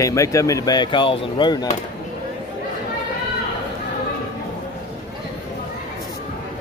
Can't make that many bad calls on the road now.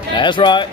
That's right.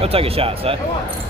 Go take a shot, son.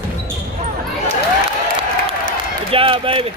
Job, baby. Good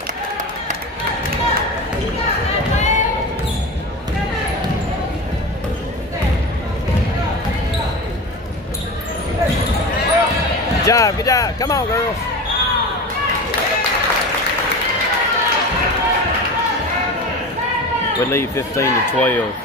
job, good job. Come on, girls. We lead 15 to 12.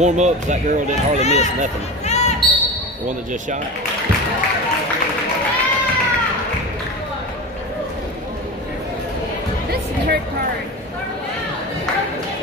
In warm ups, that girl didn't hardly miss nothing. The one that just shot. This is her card.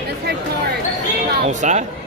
That's her card. On side?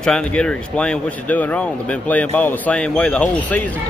Trying to get her to explain what she's doing wrong. They've been playing ball the same way the whole season.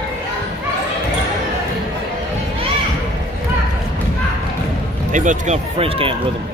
He must have come from French camp with him.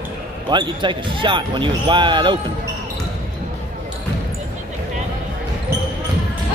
Why didn't you take a shot when you was wide open?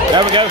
There we go.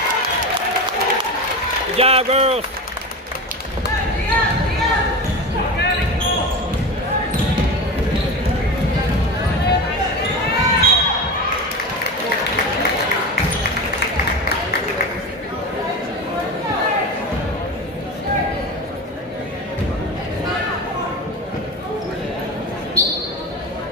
Good job, girls.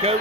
coach.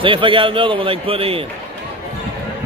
See if they got another one they can put in.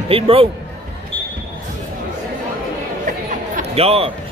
He's broke. Guard.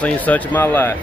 seen such in my life.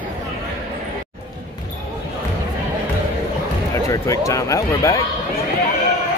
After a quick timeout, we're back.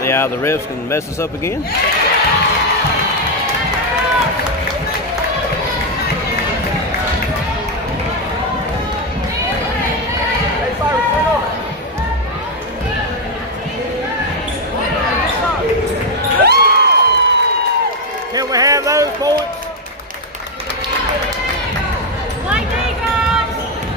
See how the refs can mess us up again?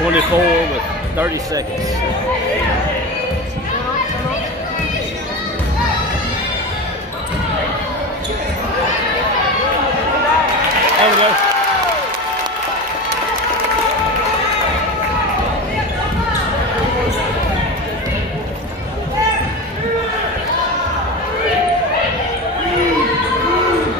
Holy。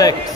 Seconds.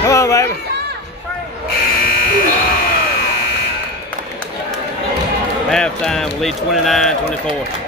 Come on, baby. Halftime, lead 29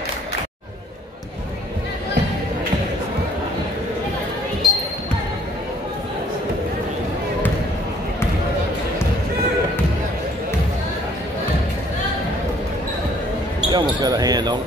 almost got a hand on it.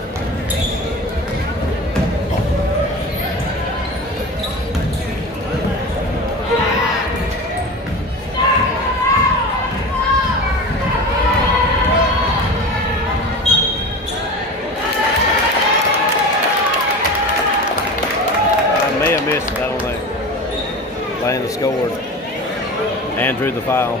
I may have missed it, I don't know. Landon scored and drew the foul.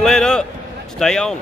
Don't let up. Stay on.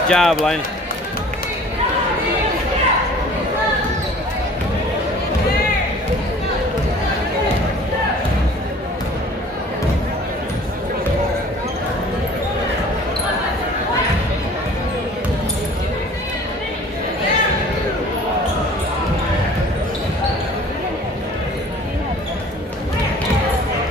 Good job, Laney.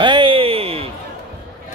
Hey!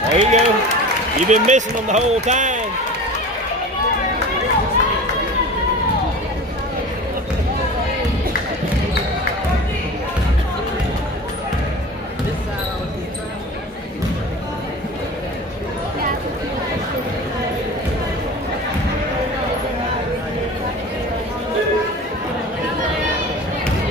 There you go. You've been missing them the whole time.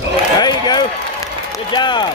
There you go. Good job.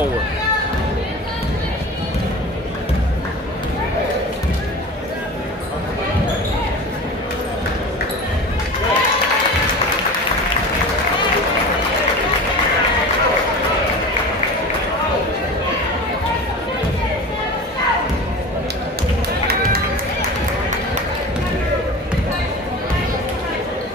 35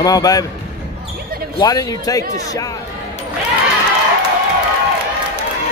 Come on, baby. You could have Why didn't you take the shot?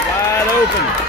Wide open.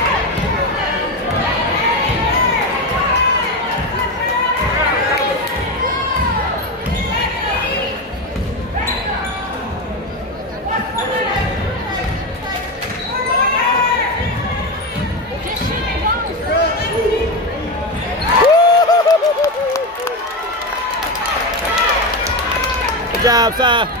Good job, Si.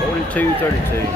Forty-two, thirty-two.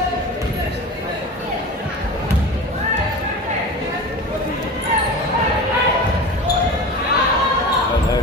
Oh, no.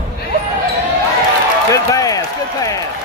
Good pass, good pass.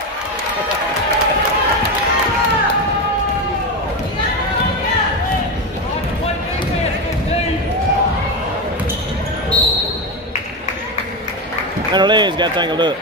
And her legs got tangled up.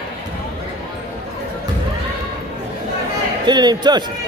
He didn't even touch it.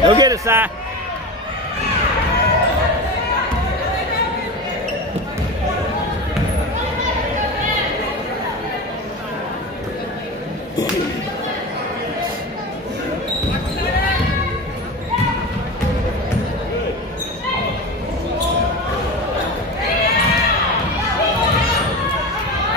Go get it, Si.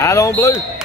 Out on blue.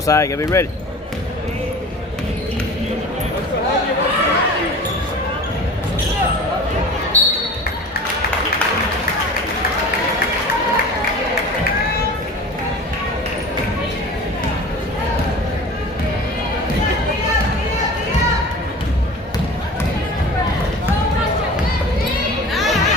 Si, get me ready.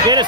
Get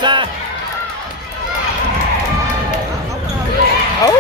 Oh,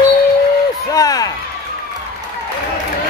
Si.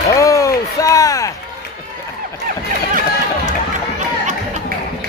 Oh, Si.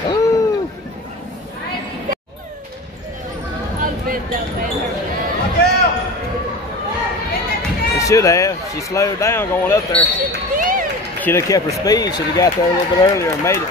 Ooh. I've been that way. She should have. She slowed down going up there. Should have kept her speed. Should have got there a little bit earlier and made it.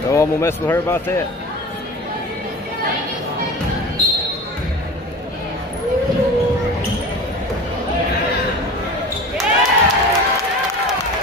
So I'm gonna mess with her about that.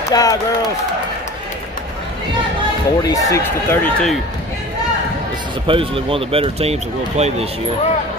Job, girls. 46 to 32. Supposedly one of the better teams that we'll play this year.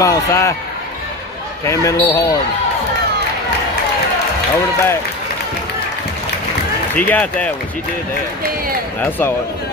Come on, Si. Came in a little hard. Over the back. She got that one. She did that. Yeah. I saw it.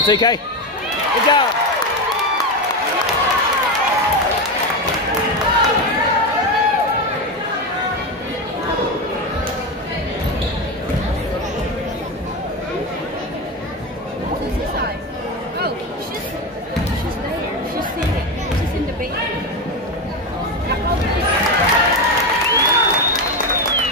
on, TK.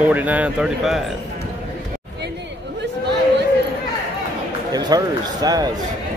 Forty-nine, thirty-five. It was hers, size.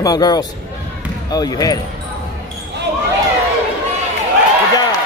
Come on, girls. Oh, you had it. Good job.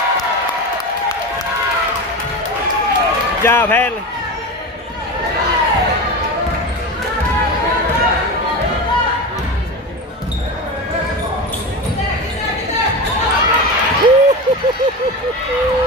Good job, Hadley.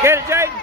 Get it, Jaden.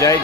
Jade.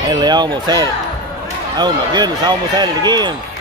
Haley almost had it. Oh my goodness, almost had it again.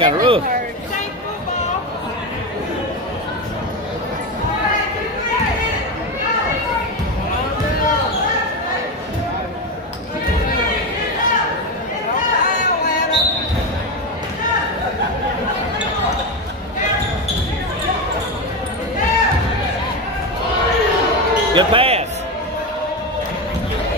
got her. roof.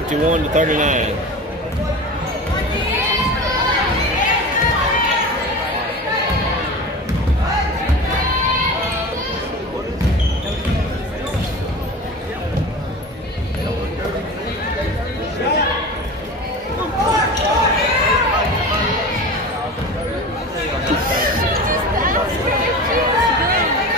51 to 39.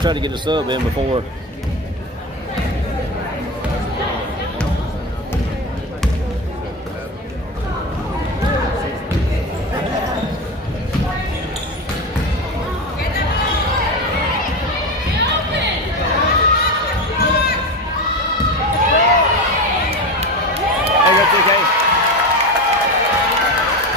try to get a sub in before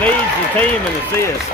leads the team in assists,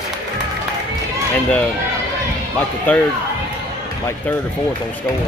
and uh, like the third, like third or fourth on scoring.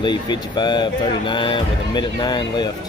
Lead 55-39 with a minute nine left.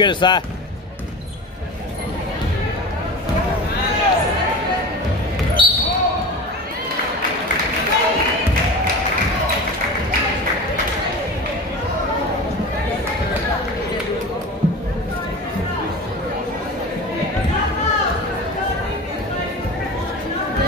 Get it, Si. There's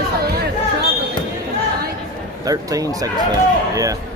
a lot of trouble in tonight. 13 seconds left. Yeah.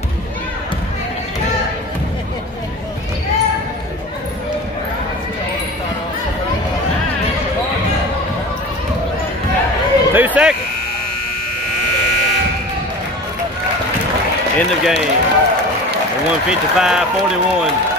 Two seconds. End of game. 155-41.